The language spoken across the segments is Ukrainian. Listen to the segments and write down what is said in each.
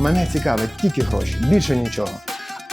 Мене цікавить тільки гроші, більше нічого.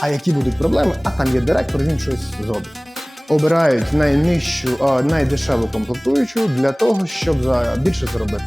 А які будуть проблеми, а там є директор, він щось зробить. Обирають найнижчу, а, найдешеву комплектуючу для того, щоб за більше заробити.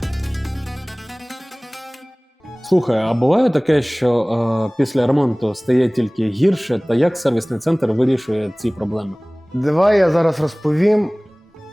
Слухай, а буває таке, що е, після ремонту стає тільки гірше, та як сервісний центр вирішує ці проблеми? Давай я зараз розповім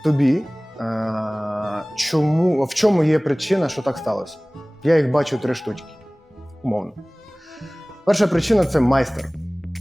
тобі, е, чому, в чому є причина, що так сталося. Я їх бачу три штучки. Умовно. Перша причина це майстер.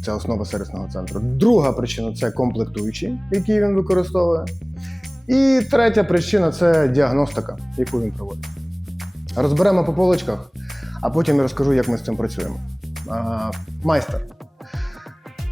Це основа сервісного центру. Друга причина це комплектуючі, які він використовує. І третя причина це діагностика, яку він проводить. Розберемо по полочках, а потім я розкажу, як ми з цим працюємо. А, майстер.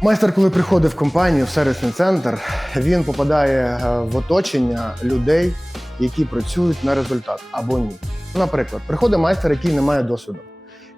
Майстер, коли приходить в компанію, в сервісний центр, він попадає е, в оточення людей, які працюють на результат або ні. Наприклад, приходить майстер, який не має досвіду.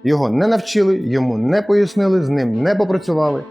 Його не навчили, йому не пояснили, з ним не попрацювали.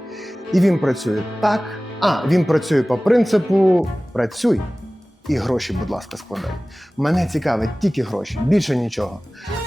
І він працює так. А, він працює по принципу працюй і гроші, будь ласка, складай. Мене цікавить тільки гроші, більше нічого.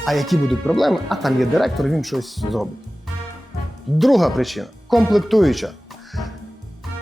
А які будуть проблеми, а там є директор, він щось зробить. Друга причина комплектуюча.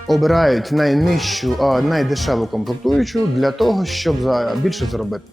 Обирають найнижчу, а, найдешеву комплектуючу для того, щоб більше заробити.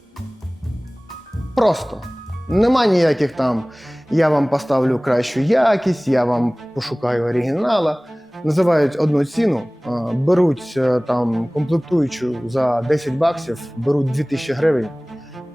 Просто. Нема ніяких там. Я вам поставлю кращу якість, я вам пошукаю оригінала. Називають одну ціну, беруть е, там комплектуючу за 10 баксів, беруть 2000 гривень.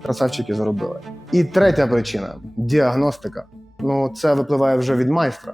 Красавчики заробили. І третя причина діагностика. Ну, це випливає вже від майстра.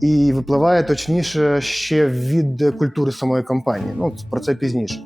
І випливає точніше ще від культури самої компанії. Ну, про це пізніше.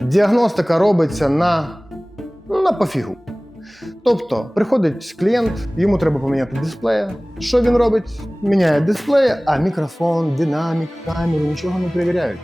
Діагностика робиться на, на пофігу. Тобто приходить клієнт, йому треба поміняти дисплея. Що він робить? Міняє дисплея, а мікрофон, динамік, камеру нічого не перевіряють.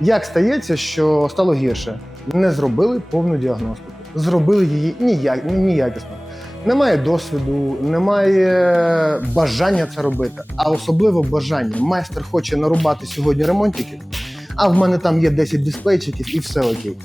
Як стається, що стало гірше? Не зробили повну діагностику. Зробили її ніяк, ніякісно. Немає досвіду, немає бажання це робити, а особливо бажання. Майстер хоче нарубати сьогодні ремонтики, а в мене там є 10 дисплейчиків і все окей.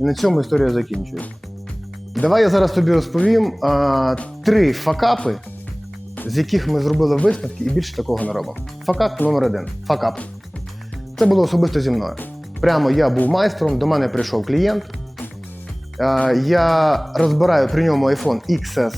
І на цьому історія закінчується. Давай я зараз тобі розповім а, три факапи, з яких ми зробили висновки, і більше такого не робимо. Факап номер один. Факап. Це було особисто зі мною. Прямо я був майстром, до мене прийшов клієнт. Е, Я розбираю при ньому iPhone XS,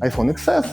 iPhone XS,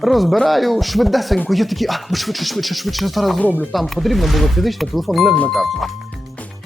розбираю швидесенько, я такий, а швидше, швидше, швидше зараз зроблю. Там потрібно було фізично, телефон не вмикався.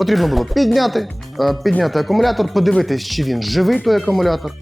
Потрібно було підняти, е, підняти акумулятор, подивитись, чи він живий той акумулятор,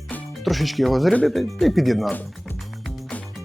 трошечки його зарядити і під'єднати.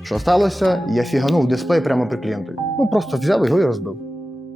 Що сталося? Я фіганув дисплей прямо при клієнтові. Ну просто взяв його і розбив.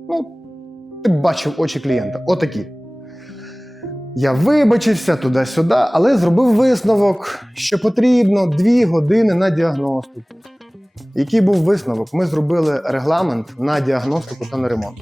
Ну, ти бачив очі клієнта, отакі. Я вибачився туди-сюди, але зробив висновок, що потрібно 2 години на діагностику. Який був висновок? Ми зробили регламент на діагностику та на ремонт.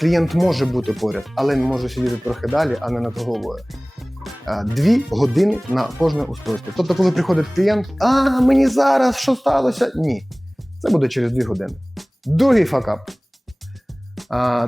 Клієнт може бути поряд, але він може сидіти трохи далі, а не над головою. Дві години на кожне устройство. Тобто, коли приходить клієнт, а мені зараз що сталося? Ні. Це буде через дві години. Другий факап.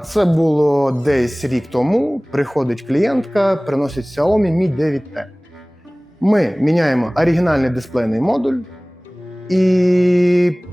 Це було десь рік тому. Приходить клієнтка, приносить Xiaomi Mi 9T. Ми міняємо оригінальний дисплейний модуль, і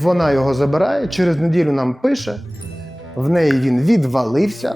вона його забирає. Через неділю нам пише. В неї він відвалився.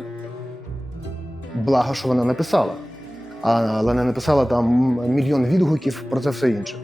Благо, що вона написала. Але не написала там мільйон відгуків про це все інше.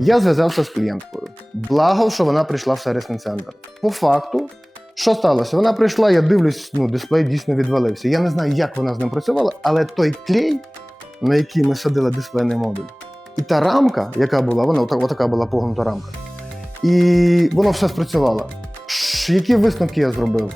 Я зв'язався з клієнткою. Благо, що вона прийшла в сервісний центр. По факту, що сталося? Вона прийшла, я дивлюсь, ну, дисплей дійсно відвалився. Я не знаю, як вона з ним працювала, але той клей, на який ми садили дисплейний модуль, і та рамка, яка була, вона отак, отака була погнута рамка. І воно все спрацювало. Які висновки я зробив?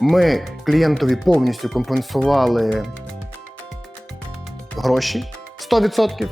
Ми клієнтові повністю компенсували гроші 100%,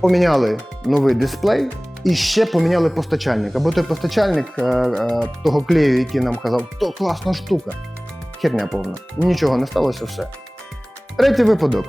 поміняли новий дисплей і ще поміняли постачальника. Бо той постачальник е, е, того клею, який нам казав, то класна штука. Херня повна. Нічого не сталося, все. Третій випадок.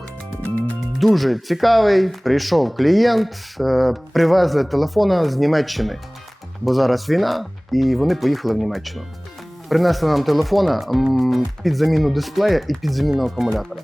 Дуже цікавий. Прийшов клієнт, е, привезли телефона з Німеччини, бо зараз війна, і вони поїхали в Німеччину. Принесли нам телефона під заміну дисплея і під заміну акумулятора.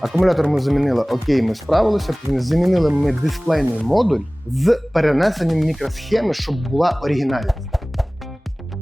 Акумулятор ми замінили, окей, ми справилися. Замінили ми дисплейний модуль з перенесенням мікросхеми, щоб була оригінальність.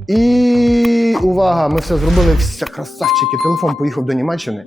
І увага! Ми все зробили, вся красавчики. Телефон поїхав до Німеччини.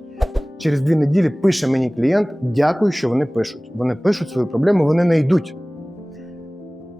Через дві неділі пише мені клієнт: дякую, що вони пишуть. Вони пишуть свою проблему, вони не йдуть.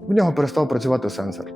В нього перестав працювати сенсор.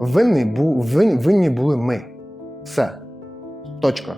Винні, бу, винні були ми. Все. Точка.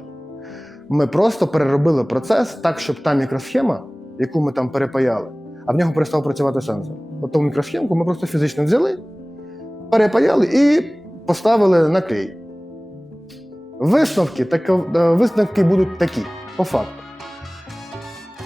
Ми просто переробили процес так, щоб та мікросхема, яку ми там перепаяли, а в нього перестав працювати сенсор. От ту мікросхемку ми просто фізично взяли, перепаяли і поставили на клей. Висновки, так, е, висновки будуть такі, по факту.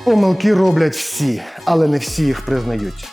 Помилки роблять всі, але не всі їх признають.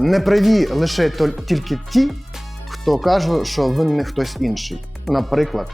Не праві лише тільки ті, хто каже, що винний хтось інший. Наприклад,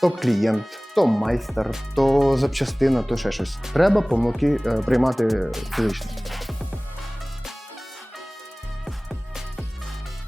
то клієнт, то майстер, то запчастина, то ще щось. Треба помилки е, приймати фізично.